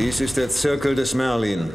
Dies ist der Zirkel des Merlin.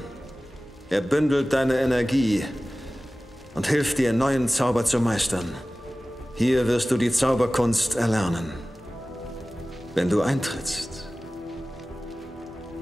Er bündelt deine Energie und hilft dir, neuen Zauber zu meistern. Hier wirst du die Zauberkunst erlernen. Wenn du eintrittst,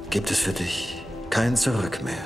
gibt es für dich kein Zurück mehr.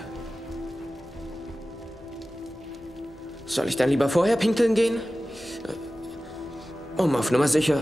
Soll ich dann lieber vorher pinkeln gehen? Um auf Nummer sicher.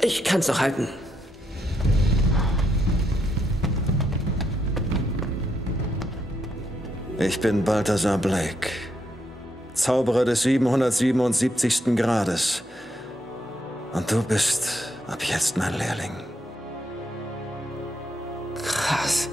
Ich kann's noch halten. Ich bin Balthasar Blake, Zauberer des 777. Grades. Und du bist ab jetzt mein Lehrling. Krass.